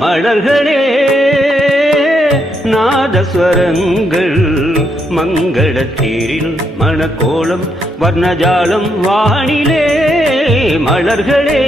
மலர்களே நாதஸ்வரங்கள் மங்களத்தீரில் மணக்கோலம் வர்ணஜாலம் வானிலே. மலர்களே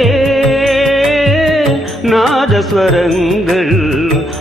நாதஸ்வரங்கள்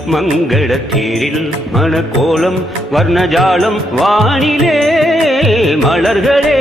மங்களத்தீரில் மணக்கோலம் வர்ணஜாலம் வானிலே. மலர்களே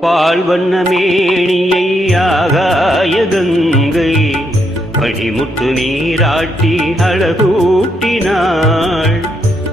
பால் வண்ண மேனியை ஆகாய கங்கை பனிமுத்து நீராட்டி அழகூட்டினாள்.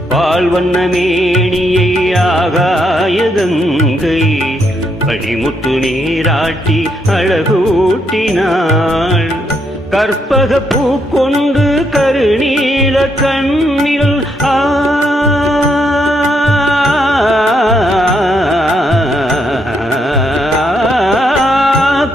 பால் வண்ண மேனியை ஆகாய கங்கை பனிமுத்து நீராட்டி அழகூட்டினாள். கற்பக பூ கொண்டு கருநீல கண்ணில் ஆ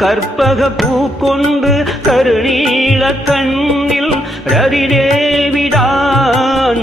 கற்பக பூ கொண்டு கருணீள கண்ணில் ரதிதேவிதான்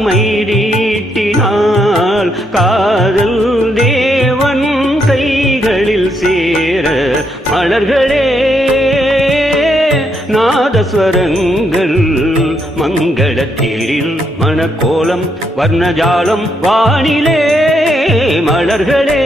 மைதீட்டினாள் காதல் தேவன் கைகளில் சேர மலர்களே நாதஸ்வரங்கள் மங்களத்தில் மணக்கோலம் வர்ணஜாலம் வானிலே மலர்களே.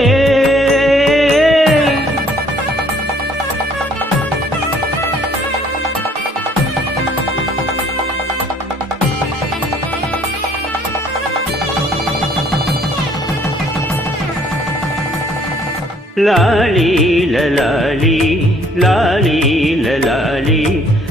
லாலி லலாலி லாலி லலாலி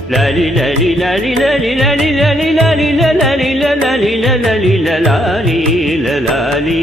லாலி லாலி லாலி லாலி லாலி லாலி லாலி லாலி லாலி லாலி லாலி லலாலி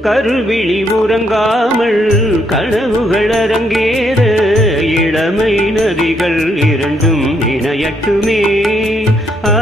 கருவிழி உறங்காமல் கனவுகள் அரங்கேற இளமை நதிகள் இரண்டும் இணையட்டுமே ஆ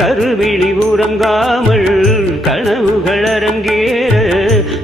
கருவிழி உறங்காமல் கனவுகள் அரங்கேற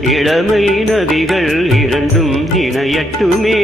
இளமை நதிகள் இரண்டும் இணையட்டுமே.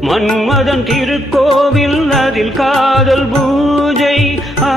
மன்மதன் திருக்கோவில் அதில் காதல் பூஜை ஆ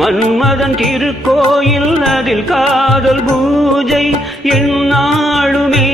மன்மதன் திருக்கோயில் அதில் காதல் பூஜை என்னாளுமே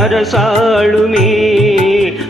அரசாளுமே.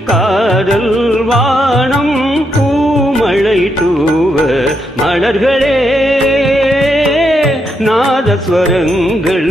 காதல் வானம் பூமழை தூவ மலர்களே நாதஸ்வரங்கள்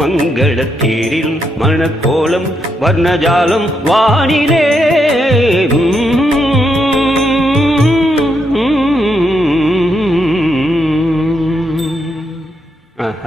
மங்களத்தீரில் மணக்கோலம் வர்ணஜாலம் வானிலே.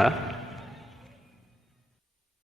huh?